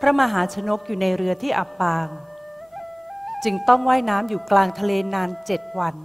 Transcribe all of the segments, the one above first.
พระมหาชนกอยู่ในเรือที่อับปาง จึงต้องว่ายน้ำอยู่กลางทะเลนานเจ็ดวัน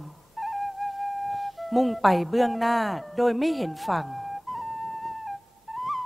มุ่งไปเบื้องหน้าโดยไม่เห็นฝั่ง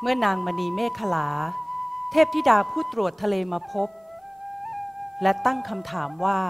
เมื่อนางมณีเมฆลา เทพธิดาผู้ตรวจทะเลมาพบ และตั้งคำถามว่า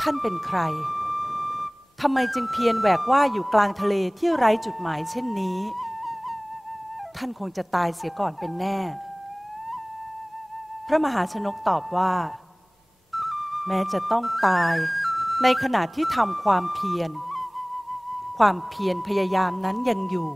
ท่านเป็นใครทำไมจึงเพียรแหวกว่าอยู่กลางทะเลที่ไร้จุดหมายเช่นนี้ ท่านคงจะตายเสียก่อนเป็นแน่ พระมหาชนกตอบว่า แม้จะต้องตายในขณะที่ทำความเพียร ความเพียรพยายามนั้นยังอยู่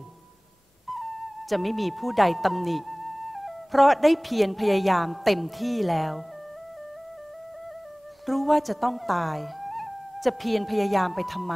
จะไม่มีผู้ใดตำหนิ เพราะได้เพียรพยายามเต็มที่แล้ว รู้ว่าจะต้องตาย จะเพียรพยายามไปทำไม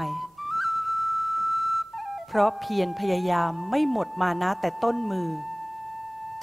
เพราะเพียรพยายามไม่หมดมานะแต่ต้นมือ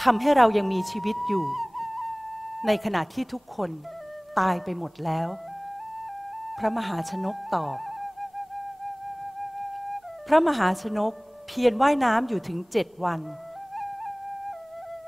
ทำให้เรายังมีชีวิตอยู่ ในขณะที่ทุกคนตายไปหมดแล้ว พระมหาชนกตอบ พระมหาชนกเพียรว่ายน้ำอยู่ถึงเจ็ดวัน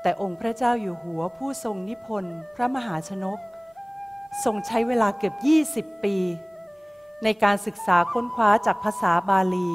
แต่องค์พระเจ้าอยู่หัวผู้ทรงนิพนธ์พระมหาชนก ทรงใช้เวลาเกือบ 20 ปี ในการศึกษาค้นคว้าจากภาษาบาลี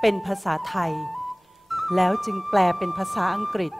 เป็นภาษาไทย แล้วจึงแปลเป็นภาษาอังกฤษ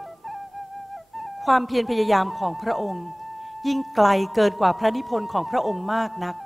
ความเพียรพยายามของพระองค์ ยิ่งไกลเกินกว่าพระนิพนธ์ของพระองค์มากนัก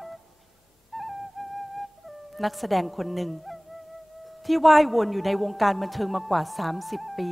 นักแสดงคนหนึ่ง ที่ว่ายวนอยู่ในวงการบันเทิงมากว่า 30 ปี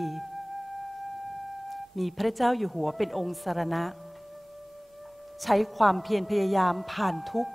มีพระเจ้าอยู่หัวเป็นองค์สรณะ ใช้ความเพียรพยายามผ่านทุกข์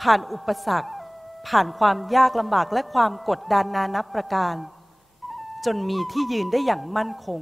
ผ่านอุปสรรค ผ่านความยากลำบากและความกดดันนานับประการ จนมีที่ยืนได้อย่างมั่นคง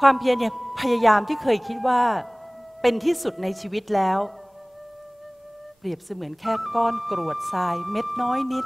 ความเพียรเนี่ยพยายามที่เคยคิดว่าเป็นที่สุดในชีวิตแล้ว เปรียบเสมือนแค่ก้อนกรวดทรายเม็ดน้อยนิด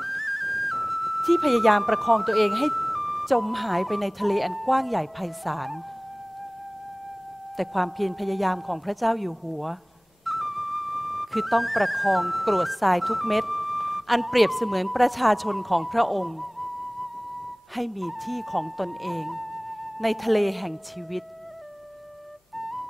ที่พยายามประคองตัวเองให้จมหายไปในทะเลอันกว้างใหญ่ไพศาลแต่ความเพียรพยายามของพระเจ้าอยู่หัว คือต้องประคองกรวดทรายทุกเม็ด อันเปรียบเสมือนประชาชนของพระองค์ ให้มีที่ของตนเอง ในทะเลแห่งชีวิต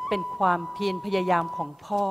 เป็นความเพียรพยายามของพ่อ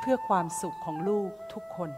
เพื่อความสุขของลูกทุกคน